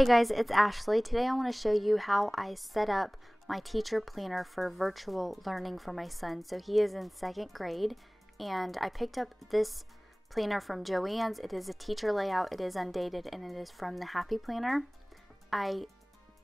Hey guys, it's Ashley. Today I want to show you how I set up my teacher planner for virtual learning for my son. So he is in second grade and I picked up this planner from Joann's. It is a teacher layout, it is undated, and it is from the Happy Planner. I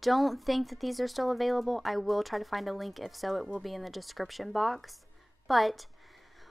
don't think that these are still available. I will try to find a link. If so, it will be in the description box. But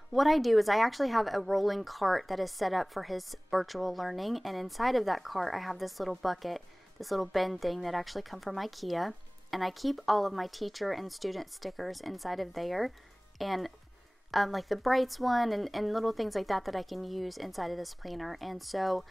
what I do is I actually have a rolling cart that is set up for his virtual learning and inside of that cart I have this little bucket, this little bin thing that actually come from Ikea and I keep all of my teacher and student stickers inside of there and um, like the Brights one and, and little things like that that I can use inside of this planner and so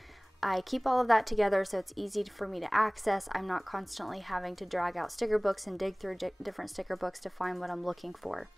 I keep all of that together so it's easy for me to access. I'm not constantly having to drag out sticker books and dig through different sticker books to find what I'm looking for.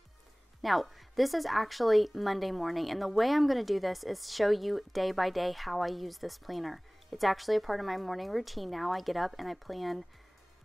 Now, this is actually Monday morning, and the way I'm going to do this is show you day by day how I use this planner. It's actually a part of my morning routine now. I get up and I plan,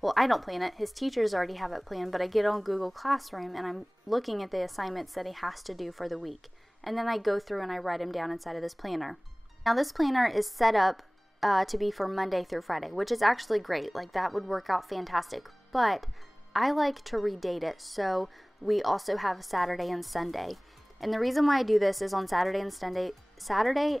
well, I don't plan it. His teachers already have it planned, but I get on Google Classroom and I'm looking at the assignments that he has to do for the week. And then I go through and I write them down inside of this planner. Now, this planner is set up uh, to be for Monday through Friday, which is actually great. Like, that would work out fantastic. But I like to redate it. So we also have Saturday and Sunday. And the reason why I do this is on Saturday and Sunday, Saturday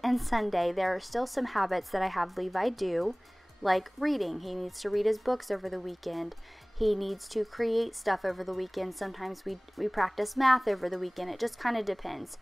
and Sunday, there are still some habits that I have Levi do, like reading. He needs to read his books over the weekend. He needs to create stuff over the weekend. Sometimes we, we practice math over the weekend. It just kind of depends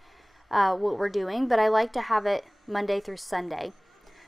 uh, what we're doing, but I like to have it Monday through Sunday.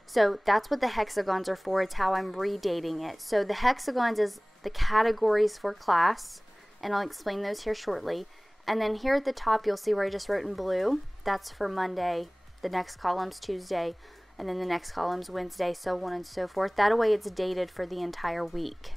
So that's what the hexagons are for. It's how I'm redating it. So the hexagons is the categories for class and I'll explain those here shortly. And then here at the top, you'll see where I just wrote in blue. That's for Monday. The next column's Tuesday. And then the next column's Wednesday, so on and so forth. That way it's dated for the entire week.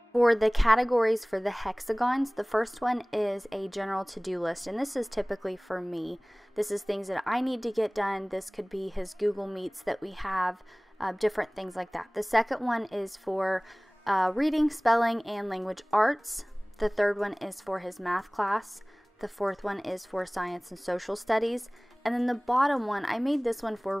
For the categories for the hexagons, the first one is a general to-do list, and this is typically for me. This is things that I need to get done. This could be his Google Meets that we have, uh, different things like that. The second one is for uh, reading, spelling, and language arts. The third one is for his math class. The fourth one is for science and social studies. And then the bottom one, I made this one for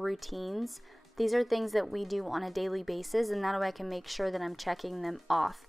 routines. These are things that we do on a daily basis, and that way I can make sure that I'm checking them off.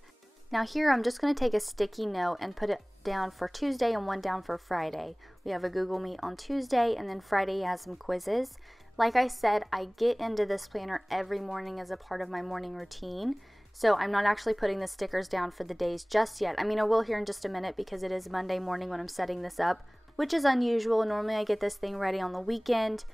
Now here I'm just going to take a sticky note and put it down for Tuesday and one down for Friday. We have a Google Meet on Tuesday and then Friday has some quizzes. Like I said, I get into this planner every morning as a part of my morning routine. So I'm not actually putting the stickers down for the days just yet. I mean, I will here in just a minute because it is Monday morning when I'm setting this up, which is unusual. Normally I get this thing ready on the weekend,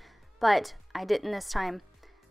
but I didn't this time.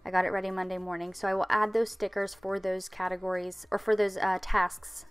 I got it ready Monday morning. So I will add those stickers for those categories or for those uh, tasks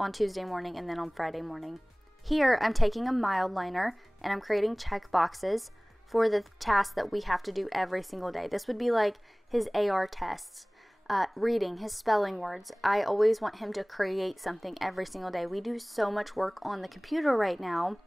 on Tuesday morning and then on Friday morning. Here I'm taking a Mildliner and I'm creating check boxes for the tasks that we have to do every single day. This would be like his AR tests, uh, reading, his spelling words. I always want him to create something every single day. We do so much work on the computer right now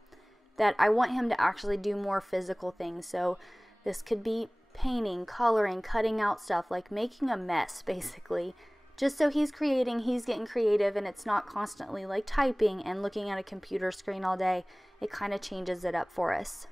that I want him to actually do more physical things. So this could be painting, coloring, cutting out stuff, like making a mess basically. Just so he's creating, he's getting creative, and it's not constantly like typing and looking at a computer screen all day. It kind of changes it up for us.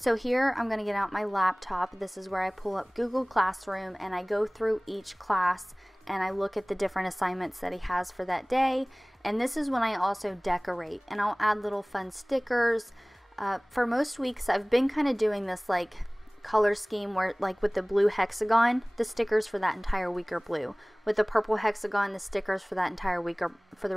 So here I'm going to get out my laptop. This is where I pull up Google Classroom and I go through each class and I look at the different assignments that he has for that day. And this is when I also decorate and I'll add little fun stickers. Uh, for most weeks, I've been kind of doing this like color scheme where like with the blue hexagon, the stickers for that entire week are blue. With the purple hexagon, the stickers for that entire week are for the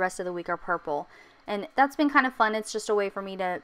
rest of the week are purple. And that's been kind of fun. It's just a way for me to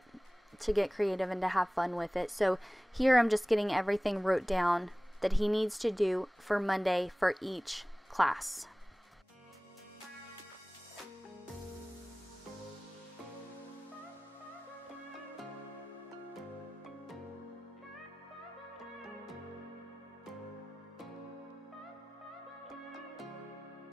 to get creative and to have fun with it. So here I'm just getting everything wrote down that he needs to do for Monday for each class.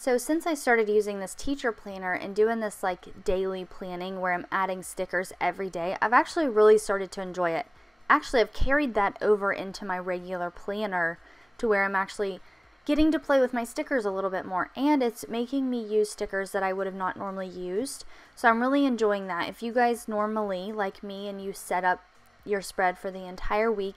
So since I started using this teacher planner and doing this like daily planning where I'm adding stickers every day, I've actually really started to enjoy it. Actually, I've carried that over into my regular planner to where I'm actually getting to play with my stickers a little bit more and it's making me use stickers that I would have not normally used. So I'm really enjoying that. If you guys normally, like me, and you set up your spread for the entire week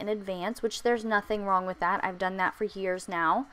in advance, which there's nothing wrong with that. I've done that for years now.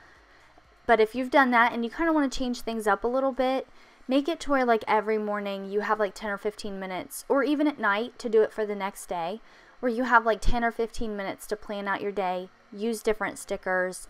But if you've done that and you kind of want to change things up a little bit, make it to where like every morning you have like 10 or 15 minutes, or even at night to do it for the next day, where you have like 10 or 15 minutes to plan out your day, use different stickers,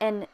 and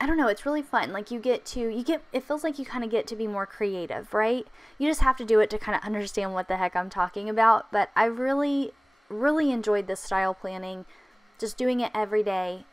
I don't know, it's really fun. Like you get to, you get, it feels like you kind of get to be more creative, right? You just have to do it to kind of understand what the heck I'm talking about. But I really, really enjoyed this style planning, just doing it every day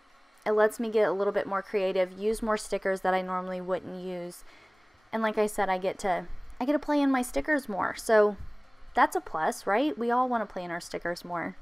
it lets me get a little bit more creative, use more stickers that I normally wouldn't use. And like I said, I get to I get to play in my stickers more. So that's a plus, right? We all want to play in our stickers more.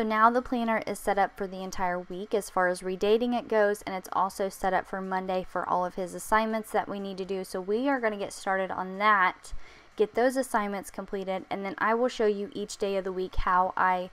So now the planner is set up for the entire week as far as redating it goes, and it's also set up for Monday for all of his assignments that we need to do. So we are going to get started on that, get those assignments completed, and then I will show you each day of the week how I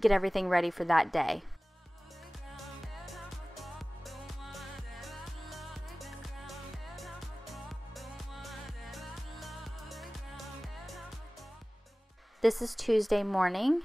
get everything ready for that day. This is Tuesday morning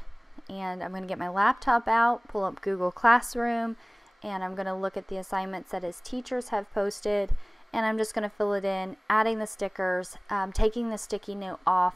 and I'm going to get my laptop out, pull up Google Classroom, and I'm going to look at the assignments that his teachers have posted, and I'm just going to fill it in, adding the stickers, um, taking the sticky note off,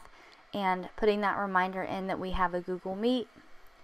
and putting that reminder in that we have a Google Meet.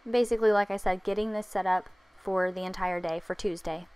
Basically, like I said, getting this set up for the entire day for Tuesday.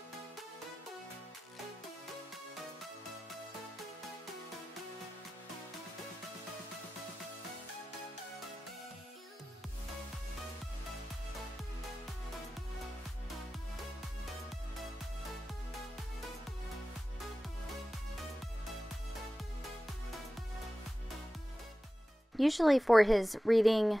Usually for his reading,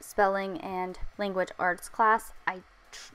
spelling, and language arts class, I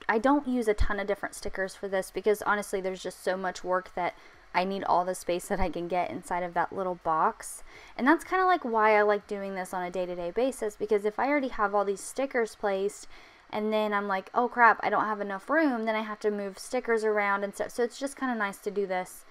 I don't use a ton of different stickers for this because honestly there's just so much work that I need all the space that I can get inside of that little box. And that's kind of like why I like doing this on a day-to-day -day basis because if I already have all these stickers placed and then I'm like, oh crap, I don't have enough room, then I have to move stickers around and stuff. So it's just kind of nice to do this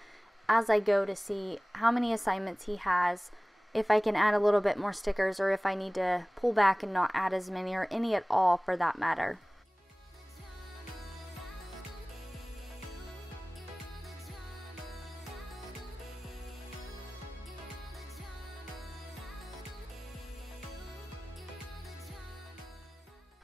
as I go to see how many assignments he has if I can add a little bit more stickers or if I need to pull back and not add as many or any at all for that matter.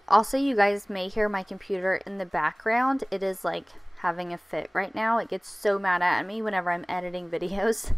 Also, you guys may hear my computer in the background. It is like having a fit right now. It gets so mad at me whenever I'm editing videos.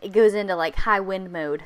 it goes into like high wind mode.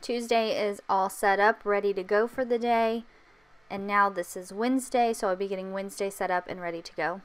Tuesday is all set up, ready to go for the day. And now this is Wednesday, so I'll be getting Wednesday set up and ready to go.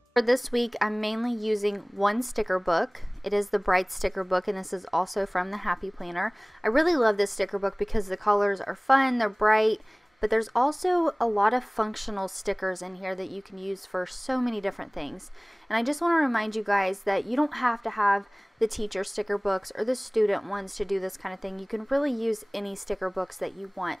For this week, I'm mainly using one sticker book. It is the Bright sticker book, and this is also from the Happy Planner. I really love this sticker book because the colors are fun, they're bright, but there's also a lot of functional stickers in here that you can use for so many different things. And I just want to remind you guys that you don't have to have the teacher sticker books or the student ones to do this kind of thing. You can really use any sticker books that you want.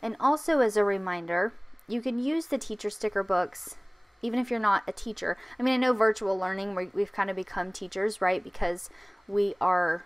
And also as a reminder, you can use the teacher sticker books even if you're not a teacher. I mean, I know virtual learning, we've kind of become teachers, right? Because we are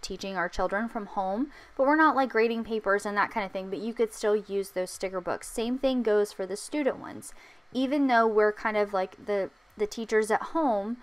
teaching our children from home, but we're not like grading papers and that kind of thing, but you could still use those sticker books. Same thing goes for the student ones. Even though we're kind of like the the teachers at home,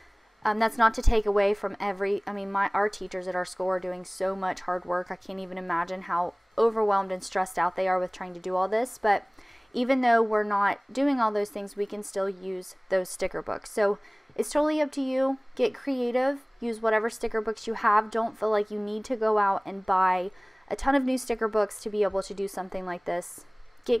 um, that's not to take away from every I mean my our teachers at our school are doing so much hard work. I can't even imagine how overwhelmed and stressed out they are with trying to do all this, but even though we're not doing all those things, we can still use those sticker books. So it's totally up to you. Get creative. Use whatever sticker books you have. Don't feel like you need to go out and buy a ton of new sticker books to be able to do something like this. Get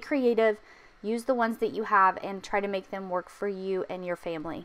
creative. Use the ones that you have and try to make them work for you and your family.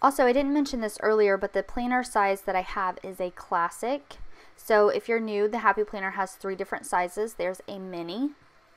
Also, I didn't mention this earlier, but the planner size that I have is a classic. So if you're new, the Happy Planner has three different sizes. There's a mini,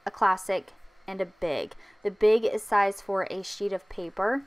a classic, and a big. The big is size for a sheet of paper.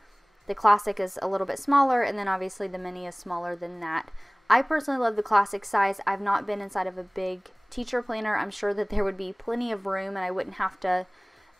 The classic is a little bit smaller, and then obviously the mini is smaller than that. I personally love the classic size. I've not been inside of a big teacher planner. I'm sure that there would be plenty of room and I wouldn't have to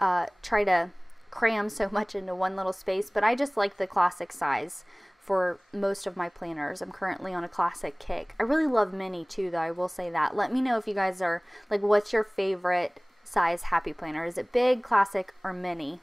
uh, try to cram so much into one little space, but I just like the classic size for most of my planners. I'm currently on a classic kick. I really love mini too, though. I will say that. Let me know if you guys are like, what's your favorite size happy planner? Is it big, classic, or mini?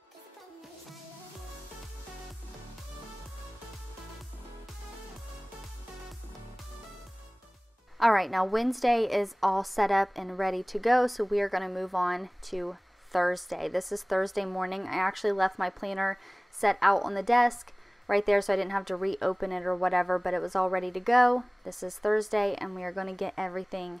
All right, now Wednesday is all set up and ready to go, so we are going to move on to Thursday. This is Thursday morning. I actually left my planner set out on the desk right there so I didn't have to reopen it or whatever, but it was all ready to go. This is Thursday and we are going to get everything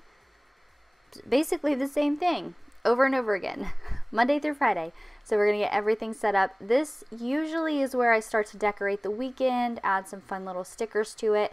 basically the same thing over and over again, Monday through Friday. So we're going to get everything set up. This usually is where I start to decorate the weekend, add some fun little stickers to it.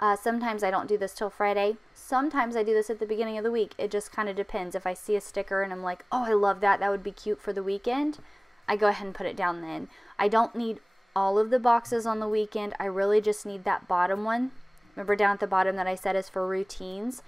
Uh, sometimes I don't do this till Friday. Sometimes I do this at the beginning of the week. It just kind of depends. If I see a sticker and I'm like, oh, I love that, that would be cute for the weekend, I go ahead and put it down then. I don't need all of the boxes on the weekend. I really just need that bottom one. Remember down at the bottom that I said is for routines.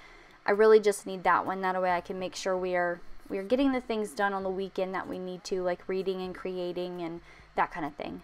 I really just need that one. That way I can make sure we are we are getting the things done on the weekend that we need to, like reading and creating and that kind of thing.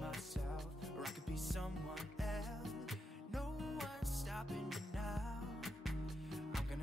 Myself, no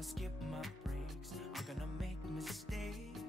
gonna skip my breaks. I'm gonna make mistakes.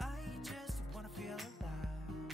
I just wanna feel alive.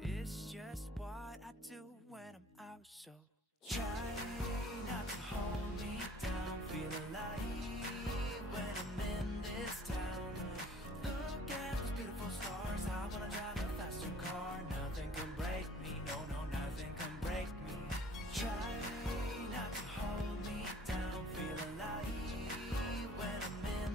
It's just what I do when I'm out. So try not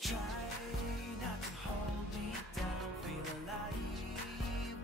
Try not to hold me down. Feel alive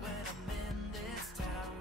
when I'm in this town.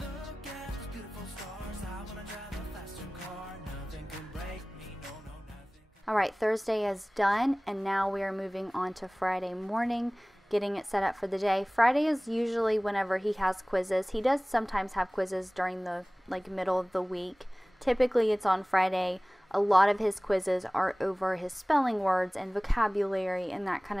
Look at those beautiful stars. I wanna drive a faster car. Nothing can break me. No, no, nothing. All right, Thursday is done, and now we are moving on to Friday morning, getting it set up for the day. Friday is usually whenever he has quizzes. He does sometimes have quizzes during the like middle of the week. Typically, it's on Friday. A lot of his quizzes are over his spelling words and vocabulary and that kind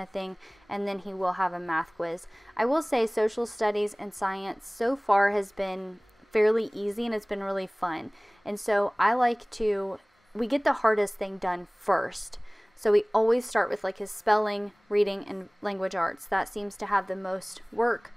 of thing, and then he will have a math quiz. I will say social studies and science so far has been fairly easy and it's been really fun. And so I like to we get the hardest thing done first. So we always start with like his spelling, reading, and language arts. That seems to have the most work.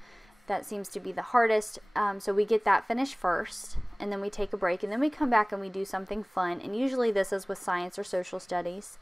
That seems to be the hardest. Um, so we get that finished first, and then we take a break, and then we come back and we do something fun. And usually this is with science or social studies.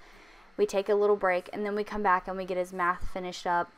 We take a little break, and then we come back and we get his math finished up,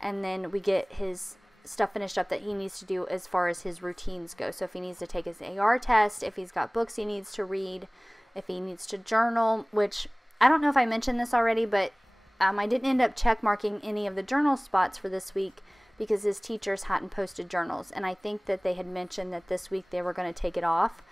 and then we get his stuff finished up that he needs to do as far as his routines go. So if he needs to take his AR test, if he's got books he needs to read, if he needs to journal, which I don't know if I mentioned this already, but um, I didn't end up checkmarking any of the journal spots for this week because his teachers hadn't posted journals. And I think that they had mentioned that this week they were going to take it off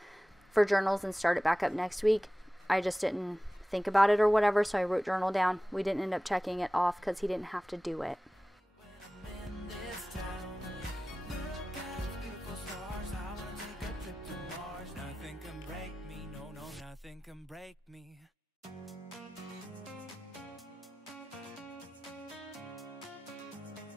for journals and start it back up next week. I just didn't think about it or whatever, so I wrote journal down. We didn't end up checking it off because he didn't have to do it.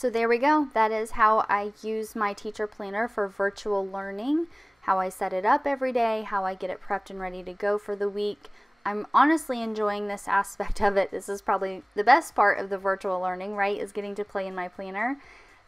So there we go. That is how I use my teacher planner for virtual learning, how I set it up every day, how I get it prepped and ready to go for the week. I'm honestly enjoying this aspect of it. This is probably the best part of the virtual learning, right? Is getting to play in my planner.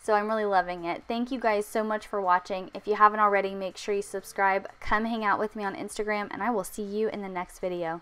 So I'm really loving it. Thank you guys so much for watching. If you haven't already, make sure you subscribe. Come hang out with me on Instagram, and I will see you in the next video.